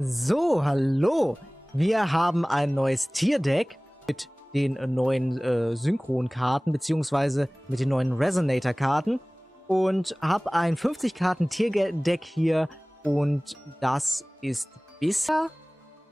So, hallo. Wir haben ein neues Tierdeck mit den äh, neuen äh, Synchronkarten beziehungsweise mit den neuen Resonator-Karten und habe ein 50-Karten-Tierdeck hier und das ist bisher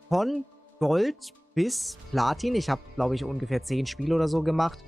von Gold bis Platin. Ich habe, glaube ich, ungefähr 10 Spiele oder so gemacht.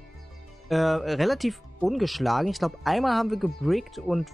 Äh, relativ ungeschlagen. Ich glaube, einmal haben wir gebrickt und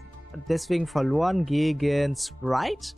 deswegen verloren gegen Sprite.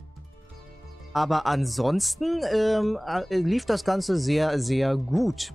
Aber ansonsten ähm, äh, lief das Ganze sehr, sehr gut.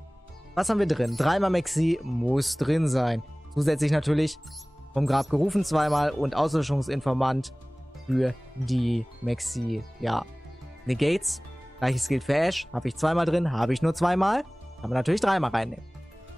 Was haben wir drin? Dreimal Maxi muss drin sein. Zusätzlich natürlich vom Grab gerufen zweimal und Auslöschungsinformant für die Maxi, ja, Negates. Gleiches gilt für Ash. Habe ich zweimal drin, habe ich nur zweimal. Kann man natürlich dreimal reinnehmen.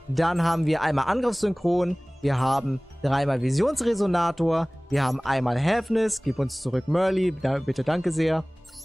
Dann haben wir einmal Angriffssynchron. Wir haben dreimal Visionsresonator. Wir haben einmal Halfness. Gib uns zurück Merly. Bitte danke sehr.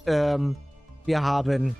Ähm, wir haben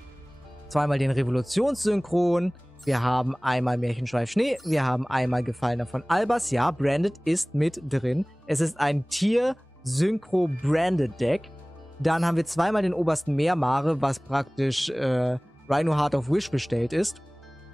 zweimal den Revolutionssynchron. Wir haben einmal Märchenschweif Schnee. Wir haben einmal Gefallener von Albers. Ja, Branded ist mit drin. Es ist ein Tier-Synchro-Branded-Deck. Dann haben wir zweimal den obersten Meermare, was praktisch äh, Rhino Heart of Wish bestellt ist.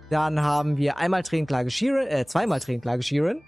Dann haben wir einmal Tränenklage Sheeran, äh, zweimal Tränenklage Sheeran.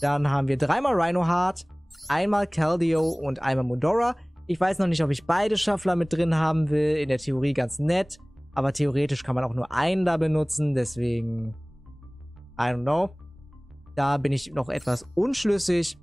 Dann haben wir dreimal Rhino Heart, einmal Caldio und einmal Modora. Ich weiß noch nicht, ob ich beide Shuffler mit drin haben will. In der Theorie ganz nett. Aber theoretisch kann man auch nur einen da benutzen. Deswegen, I don't know. Da bin ich noch etwas unschlüssig.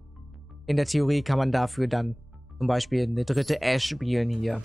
In der Theorie kann man dafür dann zum Beispiel eine dritte Ash spielen hier.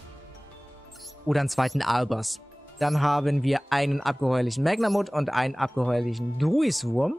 Oder einen zweiten Albers. Dann haben wir einen abgeheuerlichen Magnamut und einen abgeheuerlichen Druiswurm.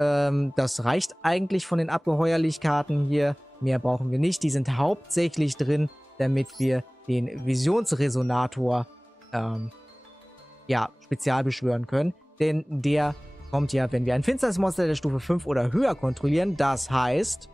Ähm, das reicht eigentlich von den Abgeheuerlichkeiten hier. Mehr brauchen wir nicht. Die sind hauptsächlich drin, damit wir den Visionsresonator ähm, ja, spezial beschwören können. Denn der kommt ja, wenn wir ein Finsternismonster der Stufe 5 oder höher kontrollieren. Das heißt,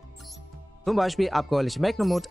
zum Beispiel abgeheuerliche Magnumut,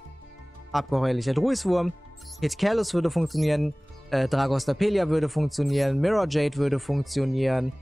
abgeheuerlicher Druiswurm, Hit Callus würde funktionieren, äh, Dragos würde funktionieren, Mirror Jade würde funktionieren,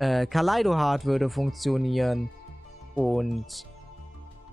äh, Kaleido Heart würde funktionieren und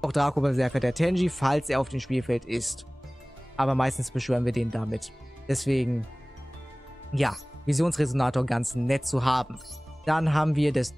auch Draco Berserker der Tenji, falls er auf dem Spielfeld ist. Aber meistens beschwören wir den damit. Deswegen, ja, Visionsresonator ganz nett zu haben. Dann haben wir das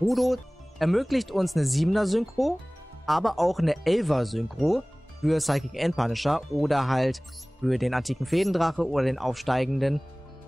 Rudo, ermöglicht uns eine 7er Synchro, aber auch eine 11er Synchro für Psychic End Punisher oder halt für den antiken Fädendrache oder den aufsteigenden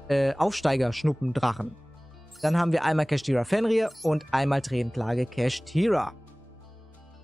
äh, Aufsteiger-Schnuppendrachen. Dann haben wir einmal Kashtira Fenrir und einmal Tränenklage Kashtira.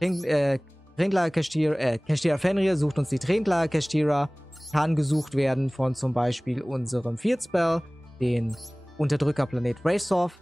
Äh, Tränenklage Kashtira, äh, Kashtira Fenrir sucht uns die Tränenklage Kashtira. Kann gesucht werden von zum Beispiel unserem Field Spell, den Unterdrückerplanet Raceoff.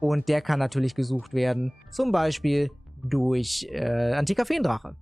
Und der kann natürlich gesucht werden, zum Beispiel durch äh, Antiker Feendrache.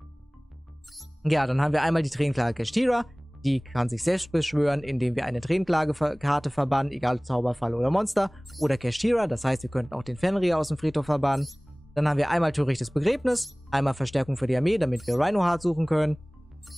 Ja, dann haben wir einmal die Tränenklage Kashtira. Die kann sich selbst beschwören, indem wir eine Tränenklage-Karte verbannen, egal Zauberfall oder Monster. Oder Kashtira, das heißt, wir könnten auch den Fenrir aus dem Friedhof verbannen. Dann haben wir einmal törichtes Begräbnis, einmal Verstärkung für die Armee, damit wir Rhino Heart suchen können.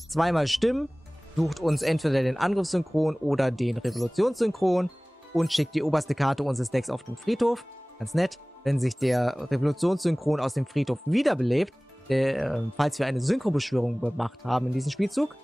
Zweimal Stimmen, sucht uns entweder den Angriffssynchron oder den Revolutionssynchron und schickt die oberste Karte unseres Decks auf den Friedhof. Ganz nett, wenn sich der Revolutionssynchron aus dem Friedhof wiederbelebt, der, äh, falls wir eine Synchrobeschwörung gemacht haben in diesem Spielzug.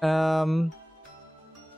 Ähm,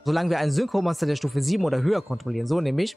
solange wir ein Synchromonster der Stufe 7 oder höher kontrollieren, so nämlich,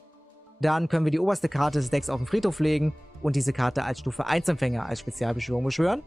dann können wir die oberste Karte des Decks auf den Friedhof legen und diese Karte als Stufe 1 Empfänger als Spezialbeschwörung beschwören.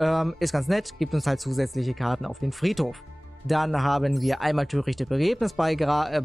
Ähm, ist ganz nett, gibt uns halt zusätzliche Karten auf den Friedhof. Dann haben wir einmal törichte äh,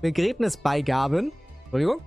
Begräbnisbeigaben. Entschuldigung.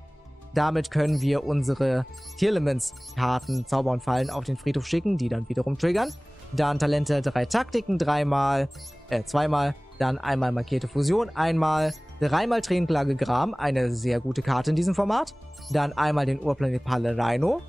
Damit können wir unsere Tierlements-Karten Zauber und Fallen auf den Friedhof schicken, die dann wiederum triggern. Dann Talente, drei Taktiken, dreimal, äh, zweimal. Dann einmal markierte Fusion, einmal dreimal Tränenklage Gram, eine sehr gute Karte in diesem Format. Dann einmal den Urplanet Palerino,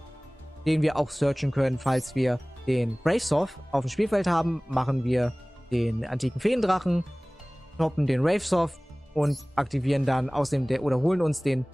den wir auch searchen können, falls wir den Bravesoft auf dem Spielfeld haben, machen wir den antiken Feendrachen, toppen den Ravesoft und aktivieren dann aus dem, der, oder holen uns den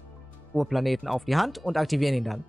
Urplaneten auf die Hand und aktivieren ihn dann.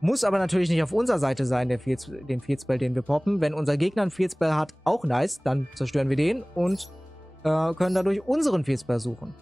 Muss aber natürlich nicht auf unserer Seite sein, der Field, den Field Spell, den wir poppen. Wenn unser Gegner einen Field Spell hat, auch nice, dann zerstören wir den und äh, können dadurch unseren Field Spell suchen.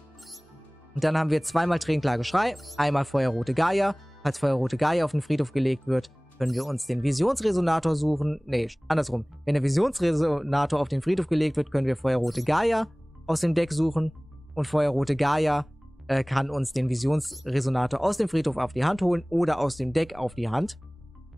Und dann haben wir zweimal Tränenklage Schrei, einmal Feuerrote Gaia. Falls Feuerrote Gaia auf den Friedhof gelegt wird, können wir uns den Visionsresonator suchen. Nee, andersrum. Wenn der Visionsresonator auf den Friedhof gelegt wird, können wir Feuerrote Gaia aus dem Deck suchen und Feuerrote Gaia äh, kann uns den Visionsresonator aus dem Friedhof auf die Hand holen oder aus dem Deck auf die Hand.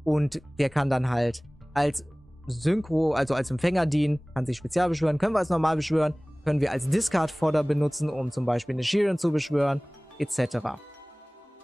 Und der kann dann halt als Synchro, also als Empfänger dienen, kann sich spezial beschwören, können wir als normal beschwören, können wir als Discard-Fodder benutzen, um zum Beispiel eine Sheeran zu beschwören, etc.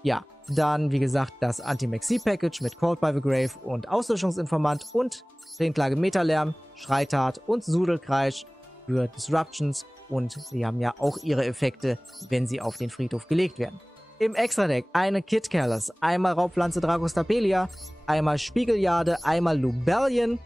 Ja, dann wie gesagt das Anti-Maxi-Package mit Called by the Grave und Auslöschungsinformant und Tränenklage Metalärm, Schreitat und Sudelkreisch für Disruptions und sie haben ja auch ihre Effekte, wenn sie auf den Friedhof gelegt werden. Im Extra-Deck eine Kit Callus, einmal Raubpflanze Dragostapelia, einmal Spiegeljade, einmal Lubellion.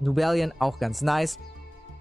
Lubellion auch ganz nice,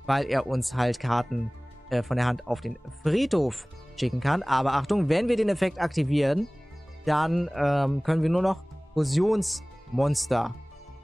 weil er uns halt Karten äh, von der Hand auf den Friedhof schicken kann. Aber Achtung, wenn wir den Effekt aktivieren, dann ähm, können wir nur noch Fusionsmonster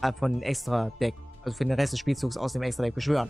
äh, von dem Extra-Deck, also für den Rest des Spielzugs aus dem Extra-Deck beschwören.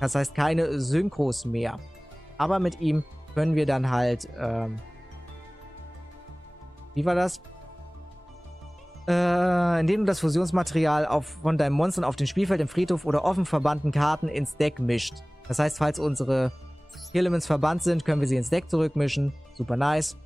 Das heißt keine Synchros mehr. Aber mit ihm können wir dann halt, ähm, wie war das? Äh, indem du das Fusionsmaterial auf, von deinem Monstern auf dem Spielfeld, im Friedhof oder offen verbannten Karten ins Deck mischt. Das heißt, falls unsere Elements verbannt sind, können wir sie ins Deck zurückmischen. Super nice.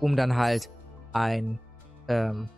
Um dann halt ein ähm,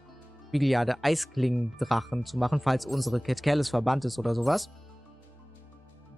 Spiegeljade Eisklingendrachen zu machen, falls unsere Cat Callis verbannt ist oder sowas.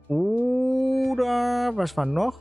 Oder was war noch?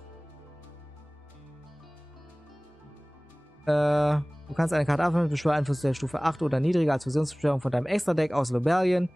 Äh, du kannst eine Karte abwenden mit Beschwöreinfluss der Stufe 8 oder niedriger als Fusionsbeschwörung von deinem Extra-Deck aus Lobellion.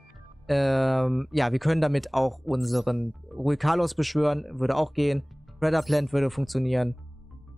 Ähm, ja, wir können damit auch unseren Ruikalos beschwören, würde auch gehen. Predator Plant würde funktionieren.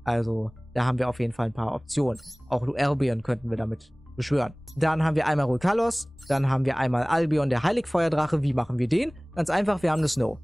Also, da haben wir auf jeden Fall ein paar Optionen. Auch Luerbion könnten wir damit beschwören. Dann haben wir einmal Ruikalos, dann haben wir einmal Albion, der Heiligfeuerdrache. Wie machen wir den? Ganz einfach, wir haben eine Snow.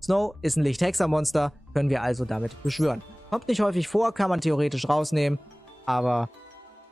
Snow ist ein Lichthexer-Monster, können wir also damit beschwören. Kommt nicht häufig vor, kann man theoretisch rausnehmen, aber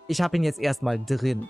ich habe ihn jetzt erstmal drin.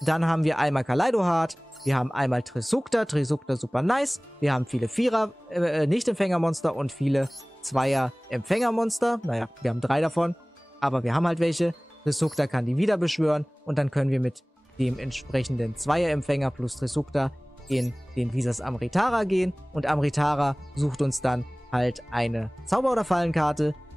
Dann haben wir einmal Kaleidohard, wir haben einmal Trisukta, Trisukta super nice, wir haben viele Vierer äh, Nicht-Empfängermonster und viele Zweier-Empfängermonster. Naja, wir haben drei davon, aber wir haben halt welche. Trisukta kann die wieder beschwören und dann können wir mit dem entsprechenden Zweier-Empfänger plus Trisukta in den Visas Amritara gehen und Amritara sucht uns dann halt eine Zauber- oder Fallenkarte,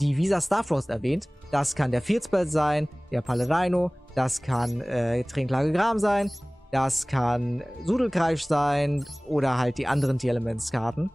die Visa Starfrost erwähnt. Das kann der Fieldspell sein, der Paladino, das kann äh, Tränklage Gram sein, das kann Sudelkreis sein oder halt die anderen T-Elements-Karten.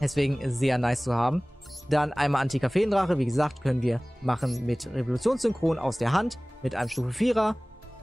Deswegen sehr nice zu haben. Dann einmal antiker Feendrache, wie gesagt, können wir machen mit Revolutionssynchron aus der Hand, mit einem Stufe 4er.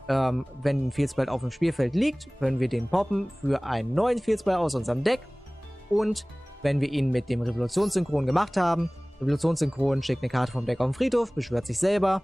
Ähm, wenn ein Fieldspell auf dem Spielfeld liegt, können wir den poppen für einen neuen Fieldspell aus unserem Deck. Und wenn wir ihn mit dem Revolutionssynchron gemacht haben, Revolutionssynchron schickt eine Karte vom Deck auf den Friedhof, beschwört sich selber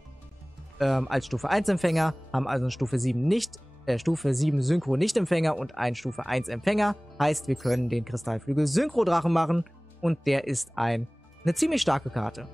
ähm, als Stufe 1 Empfänger, haben also eine Stufe 7 nicht, äh, Stufe 7 Synchro nicht Empfänger und einen Stufe 1 Empfänger. Heißt, wir können den Kristallflügel Synchro-Drachen machen und der ist ein, eine ziemlich starke Karte.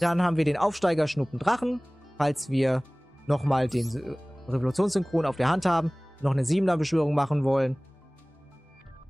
Dann haben wir den Aufsteiger Schnuppen Drachen, falls wir nochmal den Revolutionssynchron auf der Hand haben, noch eine 7er Beschwörung machen wollen.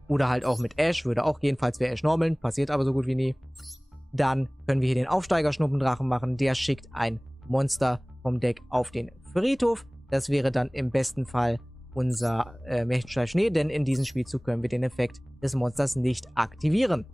Oder halt auch mit Ash, würde auch gehen, falls wir Ash normaln, passiert aber so gut wie nie. Dann können wir hier den Aufsteiger Schnuppendrachen machen, der schickt ein Monster vom Deck auf den Friedhof. Das wäre dann im besten Fall unser äh, Märchenschrei Schnee, denn in diesem Spielzug können wir den Effekt des Monsters nicht aktivieren.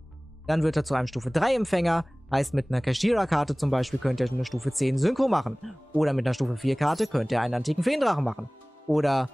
Dann wird er zu einem Stufe 3 Empfänger, heißt mit einer Kashira-Karte zum Beispiel könnt ihr eine Stufe 10 Synchro machen. Oder mit einer Stufe 4 Karte könnt ihr einen antiken Feendrachen machen. Oder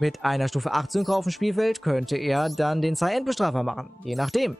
mit einer Stufe 8 Synchro auf dem Spielfeld könnte er dann den Zwei-Endbestrafer machen, je nachdem.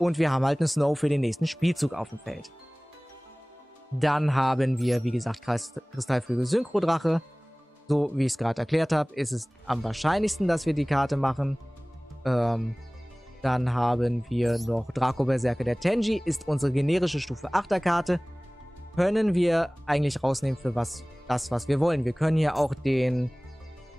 Und wir haben halt eine Snow für den nächsten Spielzug auf dem Feld. Dann haben wir, wie gesagt, Kristallflügel Synchro-Drache. So wie ich es gerade erklärt habe, ist es am wahrscheinlichsten, dass wir die Karte machen. Ähm, dann haben wir noch Draco Berserker der Tenji, ist unsere generische Stufe 8er Karte. Können wir eigentlich rausnehmen für was das, was wir wollen. Wir können hier auch den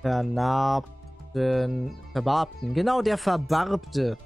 vernarbten, verbarbten, genau der verbarbte.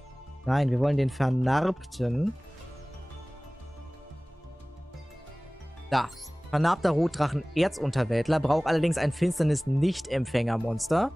Nein, wir wollen den vernarbten. Da. Vernarbter Rotdrachen Erzunterwäldler braucht allerdings ein Finsternis-Nicht-Empfänger-Monster.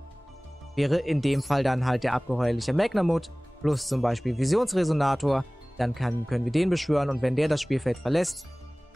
Wäre in dem Fall dann halt der abgeheuerliche Magnamut plus zum Beispiel Visionsresonator. Dann kann, können wir den beschwören und wenn der das Spielfeld verlässt,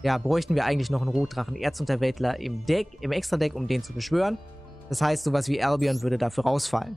ja, bräuchten wir eigentlich noch einen Rotdrachen Erzunterwäldler im Deck, im Extra-Deck, um den zu beschwören. Das heißt, sowas wie Albion würde dafür rausfallen,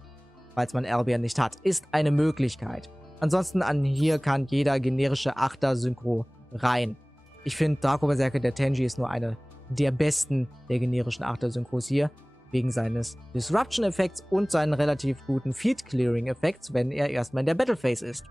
falls man Albion nicht hat. Ist eine Möglichkeit. Ansonsten an hier kann jeder generische Achter-Synchro rein. Ich finde Draco Berserker der Tenji ist nur eine der besten der generischen Achter-Synchros hier, wegen seines Disruption-Effekts und seinen relativ guten Field-Clearing-Effekts, wenn er erstmal in der Battle-Phase ist.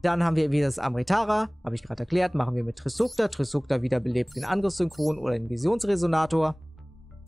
Dann haben wir wieder das Amritara, habe ich gerade erklärt, machen wir mit Trisukta. Trisukta wiederbelebt den Angriffssynchron oder den Visionsresonator.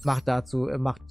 Macht dazu, äh, macht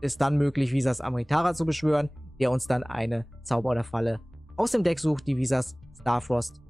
es dann möglich, Visas Amritara zu beschwören, der uns dann eine Zauber oder Falle aus dem Deck sucht, die Visas Starfrost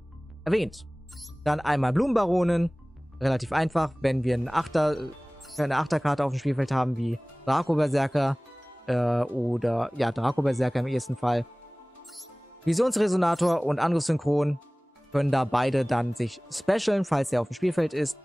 erwähnt. Dann einmal Blumenbaronen, relativ einfach, wenn wir einen Achter, äh, eine Achterkarte auf dem Spielfeld haben, wie Draco Berserker äh, oder, ja, Draco Berserker im ersten Fall. Visionsresonator und Angriffssynchron können da beide dann sich specialen, falls er auf dem Spielfeld ist.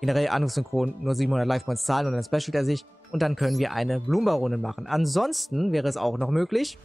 Generell Angriffssynchron nur 700 Life Points zahlen und dann specialt er sich und dann können wir eine Blumenbarone machen. Ansonsten wäre es auch noch möglich,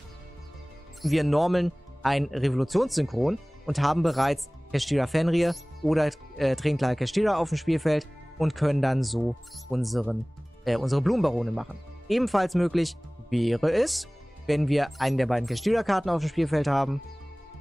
wir normeln ein Revolutionssynchron und haben bereits Kestira Fenrir oder äh, Tränkler Kestira auf dem Spielfeld und können dann so unseren, äh, unsere Blumenbarone machen. Ebenfalls möglich wäre es, wenn wir einen der beiden Kestira-Karten auf dem Spielfeld haben,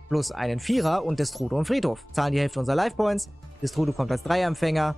plus einen Vierer und Destrudo und Friedhof. Zahlen die Hälfte unserer Life Points. Destrudo kommt als Dreierempfänger,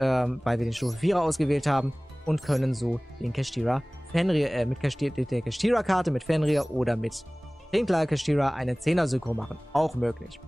ähm, weil wir den Stufe 4er ausgewählt haben und können so den Kestira Fenrir, äh, mit der Kestira-Karte mit Fenrir oder mit Tränkler Kestira eine 10er-Synchro machen. Auch möglich.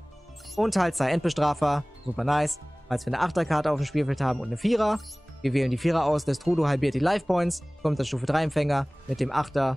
Und halt zwei Endbestrafer, super nice. Falls wir eine 8er-Karte auf dem Spielfeld haben und eine 4er. Wir wählen die 4er aus, Destrudo halbiert die Life Points, kommt der Stufe 3 Empfänger mit dem 8er,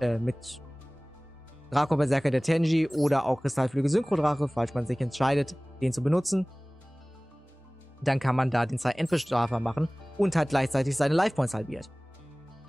äh, mit Draco Berserker der Tenji oder auch Kristallflüge Synchrodrache, falls man sich entscheidet, den zu benutzen. Dann kann man da den zwei Endbestrafer machen und halt gleichzeitig seine Life Points halbiert.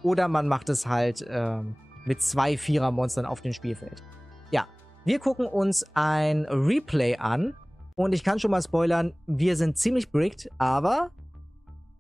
Oder man macht es halt ähm, mit zwei Vierer-Monstern auf dem Spielfeld. Ja, wir gucken uns ein Replay an. Und ich kann schon mal spoilern, wir sind ziemlich bricked, aber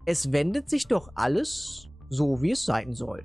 es wendet sich doch alles so, wie es sein soll.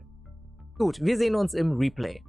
Gut, wir sehen uns im Replay.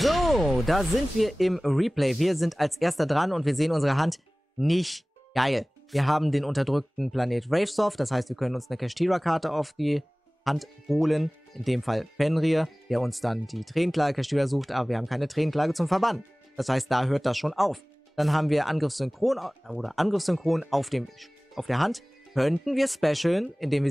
So, da sind wir im Replay. Wir sind als erster dran und wir sehen unsere Hand nicht geil. Wir haben den unterdrückten Planet Ravesoft, das heißt, wir können uns eine Kashtira-Karte auf die Hand holen in dem Fall Fenrir, der uns dann die Tränenklage sucht, aber wir haben keine Tränenklage zum Verbannen. Das heißt, da hört das schon auf. Dann haben wir Angriffssynchron oder Angriffssynchron auf, dem, auf der Hand. Könnten wir specialen, indem wir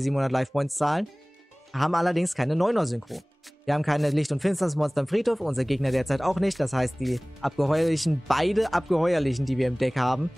700 Life Points zahlen, haben allerdings keine 9er Synchron. Wir haben keine Licht- und Finsternismonster im Friedhof, unser Gegner derzeit auch nicht. Das heißt, die abgeheuerlichen, beide abgeheuerlichen, die wir im Deck haben,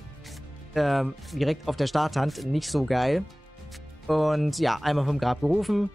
ähm, direkt auf der Starthand, nicht so geil. Und ja, einmal vom Grab gerufen,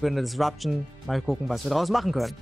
für eine Disruption. Mal gucken, was wir daraus machen können.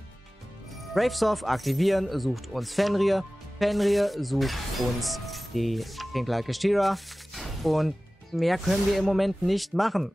Bravesoft aktivieren, sucht uns Fenrir. Fenrir sucht uns die Tinkler Kestira. Und mehr können wir im Moment nicht machen.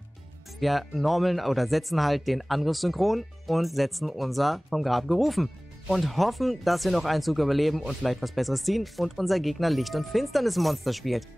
Wir normeln oder setzen halt den Angriffssynchron und setzen unser vom Grab gerufen. Und hoffen, dass wir noch einen Zug überleben und vielleicht was Besseres ziehen und unser Gegner Licht- und Finsternismonster spielt.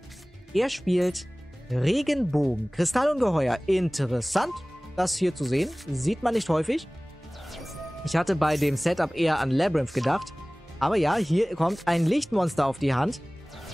Er spielt Regenbogen, Kristallungeheuer. Interessant das hier zu sehen. Sieht man nicht häufig. Ich hatte bei dem Setup eher an Labyrinth gedacht. Aber ja, hier kommt ein Lichtmonster auf die Hand.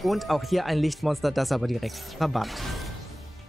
Und auch hier ein Lichtmonster, das aber direkt verbannt.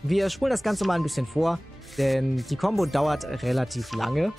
Wir spulen das Ganze mal ein bisschen vor, denn die Combo dauert relativ lange.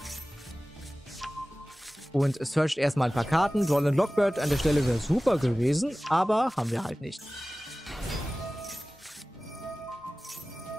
Und es searcht erstmal ein paar Karten. Roland Lockbird an der Stelle wäre super gewesen, aber haben wir halt nicht.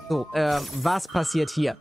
So, äh, was passiert hier?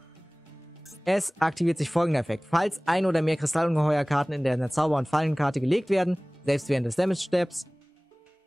Es aktiviert sich folgender Effekt. Falls ein oder mehr Kristallungeheuerkarten in der Zauber- und Fallenkarte gelegt werden, selbst während des Damage Steps,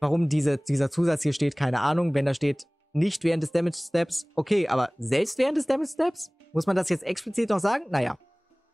warum diese, dieser Zusatz hier steht, keine Ahnung. Wenn da steht, nicht während des Damage Steps, okay, aber selbst während des Damage Steps? Muss man das jetzt explizit noch sagen? Naja.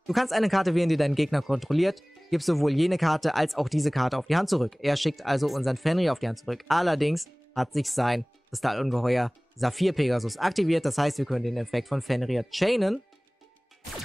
Du kannst eine Karte wählen, die deinen Gegner kontrolliert, gibst sowohl jene Karte als auch diese Karte auf die Hand zurück. Er schickt also unseren Fenrir auf die Hand zurück. Allerdings hat sich sein Kristallungeheuer Saphir Pegasus aktiviert. Das heißt, wir können den Effekt von Fenrir chainen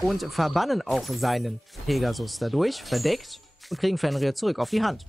und verbannen auch seinen Pegasus dadurch, verdeckt, und kriegen Fenrir zurück auf die Hand.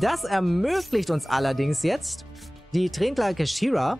Das ermöglicht uns allerdings jetzt, die Tränkler Keshira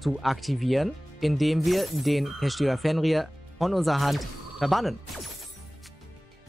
zu aktivieren, indem wir den Keshira Fenrir von unserer Hand verbannen.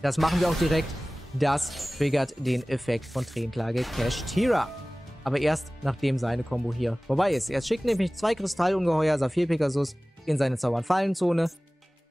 Das machen wir auch direkt. Das triggert den Effekt von Tränenklage Kashtira. Aber erst nachdem seine Combo hier vorbei ist. Er schickt nämlich zwei Kristallungeheuer Saphir Pegasus in seine Zaubern-Fallenzone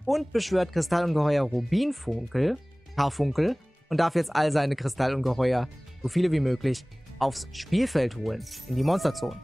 und beschwört Kristallungeheuer Rubinfunkel, Karfunkel, und darf jetzt all seine Kristallungeheuer, so viele wie möglich, aufs Spielfeld holen, in die Monsterzone.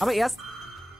Aber erst,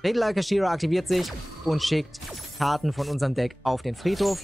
Redler Kashira aktiviert sich und schickt Karten von unserem Deck auf den Friedhof.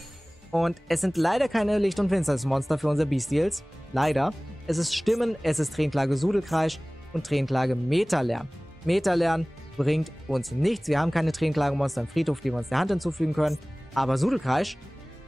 Und es sind leider keine Licht- und Finsternismonster für unser Bestials. Leider. Es ist Stimmen, es ist Tränenklage Sudelkreisch und Tränenklage Metalern. Metalern bringt uns nichts. Wir haben keine Tränenklagemonster im Friedhof, die wir uns der Hand hinzufügen können. Aber Sudelkreisch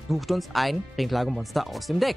sucht uns ein Tränenklagemonster aus dem Deck.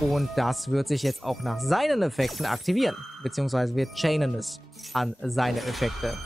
Und das wird sich jetzt auch nach seinen Effekten aktivieren. Beziehungsweise wir chainen es an seine Effekte.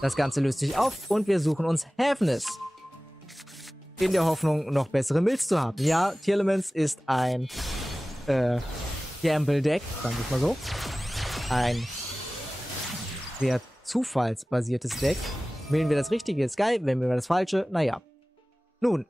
Das Ganze löst sich auf und wir suchen uns Heaviness. In der Hoffnung, noch bessere Milz zu haben. Ja, Tierlements ist ein äh, Gamble-Deck, sagen wir mal so. Ein sehr zufallsbasiertes Deck. Wählen wir das Richtige, ist geil. Wählen wir das Falsche, naja. Nun,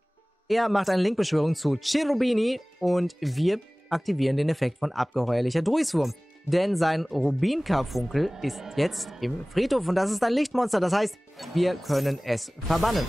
er macht eine Linkbeschwörung zu Cherubini und wir aktivieren den Effekt von abgeheuerlicher Druiswurm. Denn sein Rubinkarfunkel ist jetzt im Friedhof und das ist ein Lichtmonster. Das heißt, wir können es verbannen.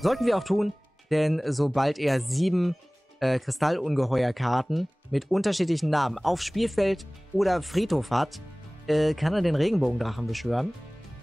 Sollten wir auch tun, denn sobald er sieben äh, Kristallungeheuer-Karten mit unterschiedlichen Namen auf Spielfeld oder Friedhof hat, äh, kann er den Regenbogendrachen beschwören.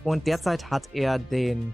Und derzeit hat er den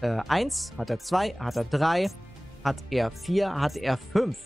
äh, 1, hat er 2, hat er 3, hat er 4, hat er 5.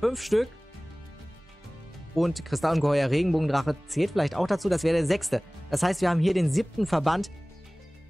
5 Stück und Kristallungeheuer Regenbogendrache zählt vielleicht auch dazu. Das wäre der sechste. Das heißt, wir haben hier den siebten Verband.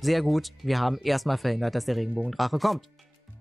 Sehr gut. Wir haben erstmal verhindert, dass der Regenbogendrache kommt.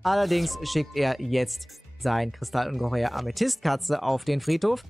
Allerdings schickt er jetzt sein Kristallungeheuer Amethystkatze auf den Friedhof.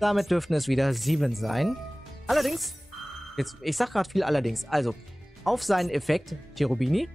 Damit dürften es wieder sieben sein. Allerdings, jetzt, ich sag gerade viel allerdings. Also, auf seinen Effekt Cherubini,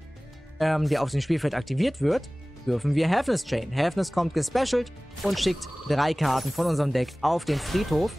ähm, der auf dem Spielfeld aktiviert wird, dürfen wir Heaviness Chain. Heaviness kommt gespecialt und schickt drei Karten von unserem Deck auf den Friedhof.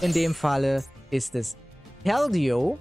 In dem Falle ist es Caldio,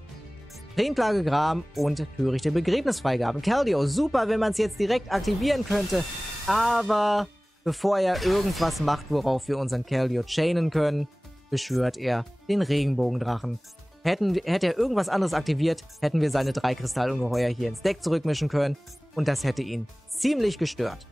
Tränenklage Gram und törichte Begräbnisfreigaben. Caldio, super, wenn man es jetzt direkt aktivieren könnte. Aber bevor er irgendwas macht, worauf wir unseren Caldio chainen können, beschwört er den Regenbogendrachen. Hätten, hätte er irgendwas anderes aktiviert, hätten wir seine drei Kristallungeheuer hier ins Deck zurückmischen können und das hätte ihn ziemlich gestört.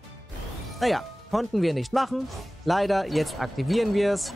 Naja, konnten wir nicht machen. Leider, jetzt aktivieren wir es.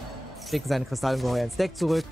Schicken seine Kristallungeheuer ins Deck zurück,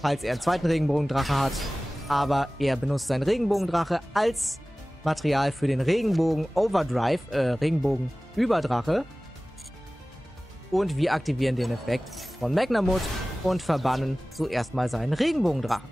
falls er einen zweiten Regenbogendrache hat. Aber er benutzt seinen Regenbogendrache als Material für den Regenbogen Overdrive, äh, Regenbogen Überdrache. Und wir aktivieren den Effekt von Magnamut und verbannen so erstmal seinen Regenbogendrachen.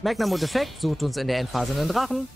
Magnamut-Effekt sucht uns in der Endphase einen Drachen,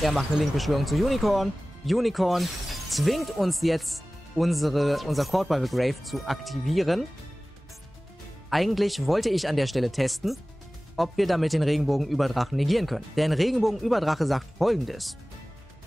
er macht eine Link-Beschwörung zu Unicorn. Unicorn zwingt uns jetzt, unsere, unser Court by the Grave zu aktivieren. Eigentlich wollte ich an der Stelle testen, ob wir damit den Regenbogen-Überdrachen negieren können. Denn Regenbogen-Überdrache sagt folgendes.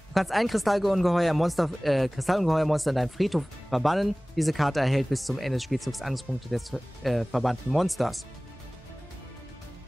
Du kannst ein Kristallungeheuer-Monster äh, Kristallungeheuer-Monster in deinem Friedhof verbannen. Diese Karte erhält bis zum Ende des Spielzugs Angriffspunkte des äh, verbannten Monsters.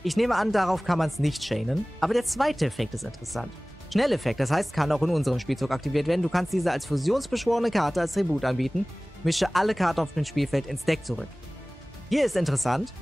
Ich nehme an, darauf kann man es nicht chainen. Aber der zweite Effekt ist interessant. Schnelleffekt, das heißt, kann auch in unserem Spielzug aktiviert werden. Du kannst diese als fusionsbeschworene Karte als Tribut anbieten. Mische alle Karten auf dem Spielfeld ins Deck zurück. Hier ist interessant,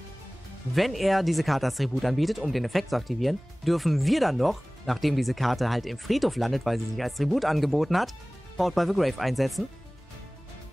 wenn er diese Karte als Tribut anbietet, um den Effekt zu aktivieren, dürfen wir dann noch, nachdem diese Karte halt im Friedhof landet, weil sie sich als Tribut angeboten hat, Fought by the Grave einsetzen,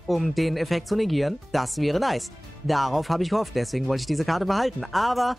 um den Effekt zu negieren. Das wäre nice. Darauf habe ich gehofft, deswegen wollte ich diese Karte behalten. Aber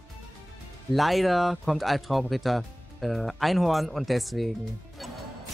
leider kommt Albtraumritter äh, Einhorn und deswegen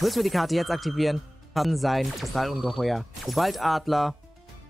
müssen wir die Karte jetzt aktivieren. Haben sein Kristallungeheuer Kobaltadler,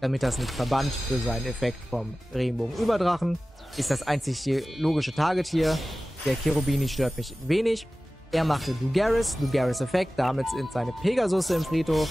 damit das nicht verbannt für seinen Effekt vom Regenbogen-Überdrachen. Ist das einzig logische Target hier. Der Cherubini stört mich wenig. Er machte Dugaris, Dugaris-Effekt, damit sind seine Pegasus im Friedhof.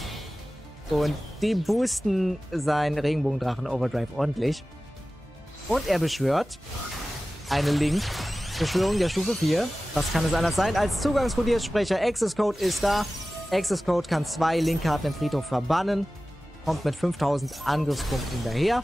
Und die boosten seinen Regenbogendrachen Overdrive ordentlich. Und er beschwört eine Link Beschwörung der Stufe 4. Was kann es anders sein? Als Zugangskodiersprecher Access Code ist da. Access Code kann zwei Linkkarten im Friedhof verbannen. Kommt mit 5000 Angriffspunkten daher.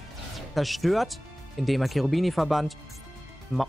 Zerstört, indem er Cherubini verbannt,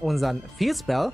unseren Field Spell.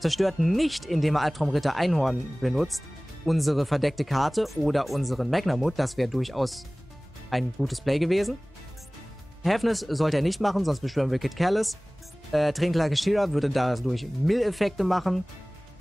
Zerstört nicht, indem er Albtraumritter Einhorn benutzt, unsere verdeckte Karte oder unseren Magnamut. Das wäre durchaus ein gutes Play gewesen. Heaviness sollte er nicht machen, sonst beschwören Wicked Callous. Äh, Tränenklage Shira würde dadurch Mill-Effekte machen.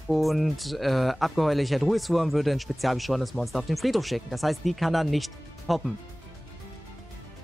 Und äh, abgeheuerlicher Druidswurm würde ein spezialbeschworenes Monster auf den Friedhof schicken. Das heißt, die kann er nicht poppen.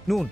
Nun,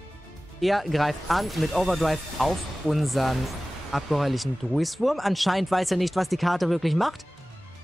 Er greift an mit Overdrive auf unseren abgeheuerlichen Druiswurm. Anscheinend weiß er nicht, was die Karte wirklich macht.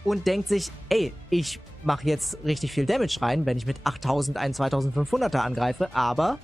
Und denkt sich, ey, ich mache jetzt richtig viel Damage rein, wenn ich mit 8000 einen 2500er angreife. Aber,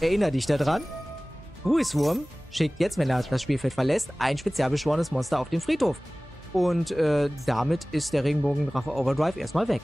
erinnere dich daran, Druiswurm schickt jetzt, wenn er das Spielfeld verlässt, ein spezialbeschworenes Monster auf den Friedhof. Und äh, damit ist der Regenbogendrache Overdrive erstmal weg.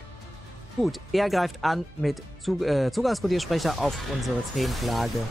Gut, er greift an mit Zug äh, Zugangskodiersprecher auf unsere Tränenklage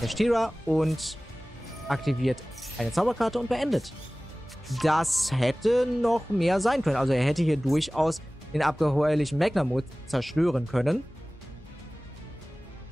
Kashtira und aktiviert eine Zauberkarte und beendet. Das hätte noch mehr sein können. Also er hätte hier durchaus den abgeheuerlichen Magnamut zerstören können.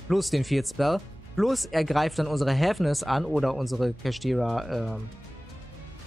Plus den Field Spell. Plus er greift dann unsere Heaviness an oder unsere Kashtira, ähm,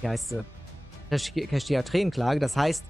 wie heißt sie? Kashtira Tränenklage. Das heißt,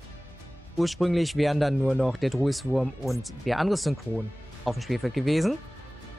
Ursprünglich wären dann nur noch der Druiswurm und der Angriffssynchron auf dem Spielfeld gewesen.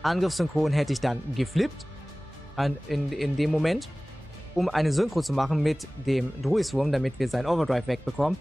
Angriffssynchron hätte ich dann geflippt an, in, in dem Moment, um eine Synchro zu machen mit dem Druiswurm, damit wir seinen Overdrive wegbekommen.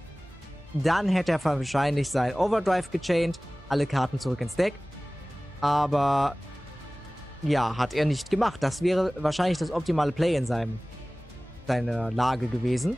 Dann hätte er wahrscheinlich sein Overdrive gechained, alle Karten zurück ins Deck. Aber ja, hat er nicht gemacht. Das wäre wahrscheinlich das optimale Play in seinem, seiner Lage gewesen.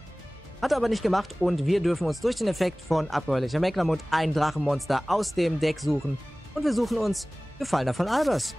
Hat er aber nicht gemacht und wir dürfen uns durch den Effekt von abgeheuerlicher Mecklermund ein Drachenmonster aus dem Deck suchen. Und wir suchen uns Gefallener von Albers.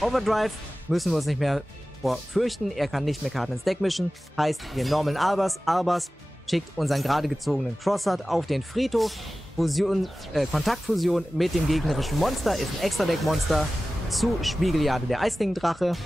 Overdrive müssen wir uns nicht mehr vor fürchten. Er kann nicht mehr Karten ins Deck mischen. Heißt, wir normeln Albers. Albers schickt unseren gerade gezogenen Crossart auf den Friedhof. Fusion, äh, Kontaktfusion mit dem gegnerischen Monster ist ein Extra-Deck-Monster zu Spiegeljade der Eisling-Drache.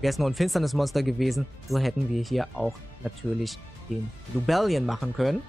Wäre es nur ein Finsternismonster gewesen, so hätten wir hier auch natürlich den Lubellion machen können.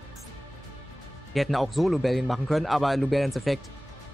Wir hätten auch so Lubellion machen können, aber Lubellions Effekt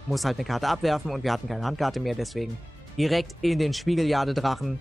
muss halt eine Karte abwerfen und wir hatten keine Handkarte mehr, deswegen direkt in den Spiegeljadedrachen.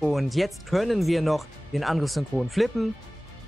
Und jetzt können wir noch den Angriffssynchron flippen,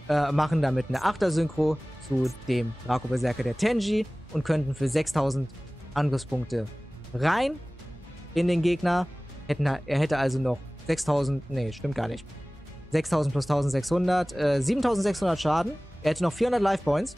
äh, machen damit eine Achter-Synchro zu dem Draco-Berserker der Tenji und könnten für 6000 Angriffspunkte rein in den Gegner. Hätten, er hätte also noch 6000, nee, stimmt gar nicht. 6000 plus 1600, äh, 7600 Schaden. Er hätte noch 400 Life Points.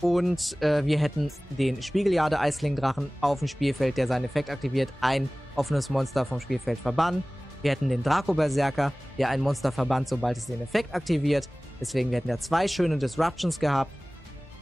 Und äh, wir hätten den Spiegeljade Eisling-Drachen auf dem Spielfeld, der seinen Effekt aktiviert, ein offenes Monster vom Spielfeld verbannen. Wir hätten den Draco Berserker, der ein Monster verbannt, sobald es den Effekt aktiviert. Deswegen wir hätten ja zwei schöne Disruptions gehabt.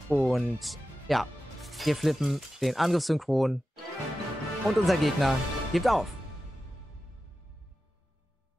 Und ja, wir flippen den Angriffssynchron. Und unser Gegner gibt auf.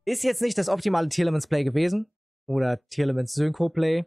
Ist jetzt nicht das optimale Tierlements Play gewesen. Oder Tierlements Synchro Play.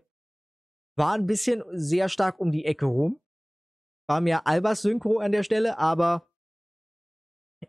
War ein bisschen sehr stark um die Ecke rum. War mehr Albers Synchro an der Stelle, aber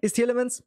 ist Tierlements.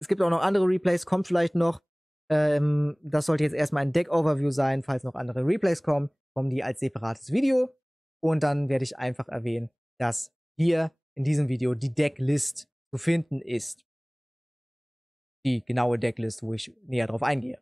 Es gibt auch noch andere Replays, kommt vielleicht noch. Ähm, das sollte jetzt erstmal ein Deck-Overview sein. Falls noch andere Replays kommen, kommen die als separates Video. Und dann werde ich einfach erwähnen, dass hier in diesem Video die Decklist zu finden ist die genaue Decklist, wo ich näher drauf eingehe.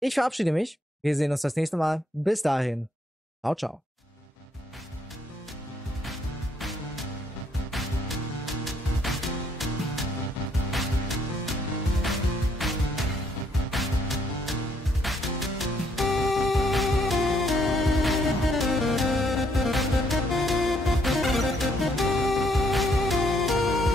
Ich verabschiede mich. Wir sehen uns das nächste Mal. Bis dahin. Ciao, ciao.